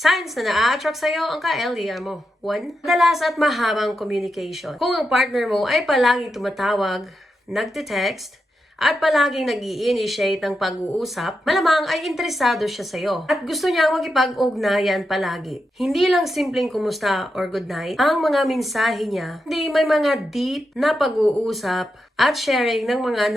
Signs na na-attract sa'yo ang ka-LDR mo. One, madalas at mahabang communication. Kung ang partner mo ay palaging tumatawag, nagte-text, at palaging nag initiate ng pag-uusap, malamang ay interesado siya sa'yo at gusto niya makipag-ugnayan palagi. Hindi lang simpleng kumusta or good night, ang mga mensahe niya, hindi may mga deep na pag-uusap at sharing ng mga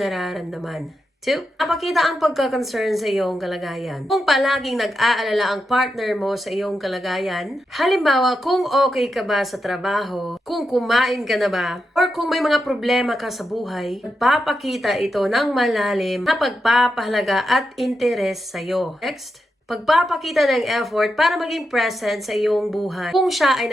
nararamdaman. Two, napakita ang pagkakonsern sa iyong kalagayan. Kung palaging nag-aalala ang partner mo sa iyong kalagayan, halimbawa kung okay ka ba sa trabaho, kung kumain ka na ba, or kung may mga problema ka sa buhay, nagpapakita ito ng malalim na pagpapahalaga at interes sa iyo. Next, Pagpapakita ng effort para maging present sa iyong buhay. Kung siya ay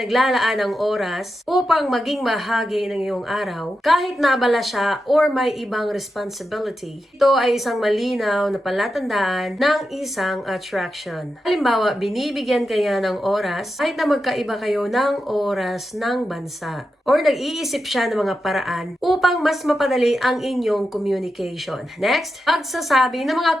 naglalaan ng oras upang maging bahagi ng iyong araw, kahit nabala siya or may ibang responsibility, ito ay isang malinaw na palatandaan ng isang attraction. Halimbawa, binibigyan kaya ng oras kahit na magkaiba kayo ng oras ng bansa or nag-iisip siya ng mga paraan upang mas mapadali ang inyong communication. Next, pagsasabi ng mga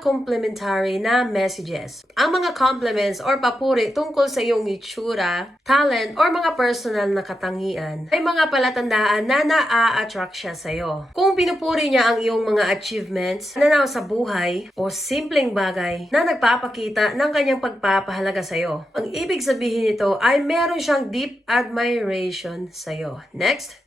complimentary na messages. Ang mga compliments or papuri tungkol sa iyong itsura, talent, or mga personal na katangian ay mga palatandaan na naa-attract siya sa iyo. Kung pinupuri niya ang iyong mga achievements na sa buhay o simpleng bagay na nagpapakita ng kanyang pagpapahalaga sa iyo. Ang ibig sabihin nito ay meron siyang deep admiration sa iyo. Next,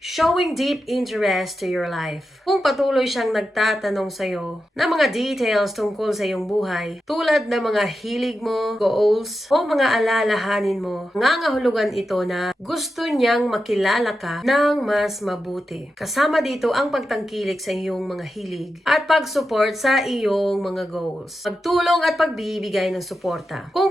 showing deep interest to your life. Kung patuloy siyang nagtatanong sa iyo ng mga details tungkol sa iyong buhay, tulad ng mga hilig mo, goals, o mga alalahanin mo, ngangahulugan ito na gusto niyang makilala ka ng mas mabuti. Kasama dito ang pagtangkilik sa iyong mga hilig at pag-support sa iyong mga goals. Pagtulong at pagbibigay ng suporta. Kung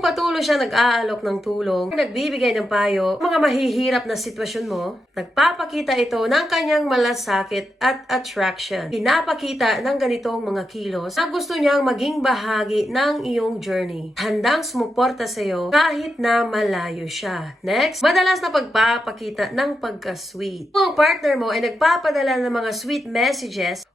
patuloy siya nag-aalok ng tulong, nagbibigay ng payo, mga mahihirap na sitwasyon mo, nagpapakita ito ng kanyang malasakit at attraction. Pinapakita ng ganitong mga kilos na gusto niyang maging bahagi ng iyong journey. Handang sumuporta sa iyo kahit na malayo siya. Next, madalas na pagpapakita ng pagka-sweet. Kung partner mo ay nagpapadala ng mga sweet messages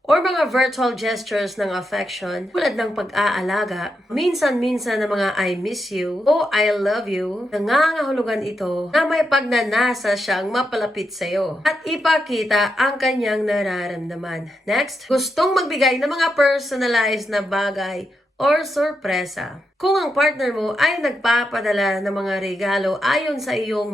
or mga virtual gestures ng affection tulad ng pag-aalaga, minsan-minsan na mga I miss you o I love you, nangangahulugan ito na may pagnanasa siyang mapalapit sa iyo at ipakita ang kanyang nararamdaman. Next, gustong magbigay ng mga personalized na bagay or sorpresa. Kung ang partner mo ay nagpapadala ng mga regalo ayon sa iyong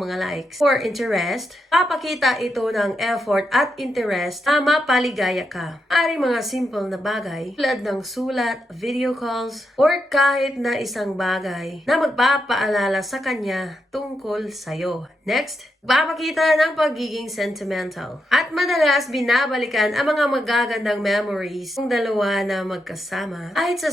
mga likes or interest, papakita ito ng effort at interest na mapaligaya ka. Ari mga simple na bagay tulad ng sulat, video calls, or kahit na isang bagay na magpapaalala sa kanya tungkol sa'yo. Next, papakita ng pagiging sentimental. At madalas binabalikan ang mga magagandang memories ng dalawa na magkasama. Kahit sa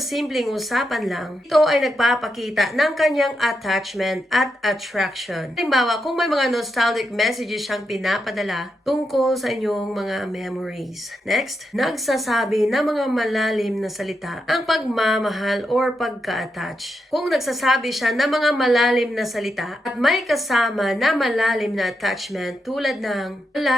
simpleng usapan lang, ito ay nagpapakita ng kanyang attachment at attraction. Halimbawa, kung may mga nostalgic messages siyang pinapadala tungkol sa inyong mga memories. Next, nagsasabi ng mga malalim na salita ang pagmamahal or pagka-attach. Kung nagsasabi siya ng mga malalim na salita at may kasama na malalim na attachment tulad ng wala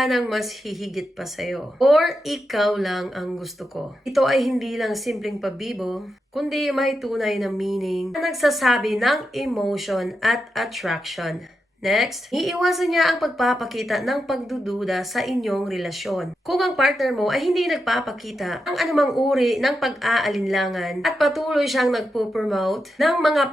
nang mas hihigit pa sa'yo or ikaw lang ang gusto ko. Ito ay hindi lang simpleng pabibo, kundi may tunay na meaning na nagsasabi ng emotion at attraction. Next, iiwasan niya ang pagpapakita ng pagdududa sa inyong relasyon. Kung ang partner mo ay hindi nagpapakita ng anumang uri ng pag-aalinlangan at patuloy siyang nagpo-promote ng mga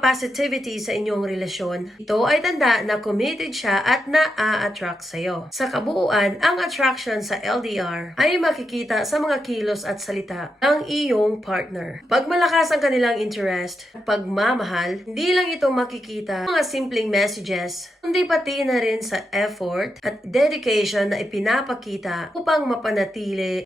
positivity sa inyong relasyon, ito ay tanda na committed siya at na-attract sa iyo. Sa kabuuan, ang attraction sa LDR ay makikita sa mga kilos at salita ng iyong partner. Pag malakas ang kanilang interest pagmamahal, hindi lang ito makikita mga simpleng messages, kundi pati na rin sa effort at dedication na ipinapakita upang mapanatili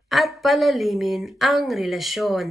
at palalimin ang relasyon.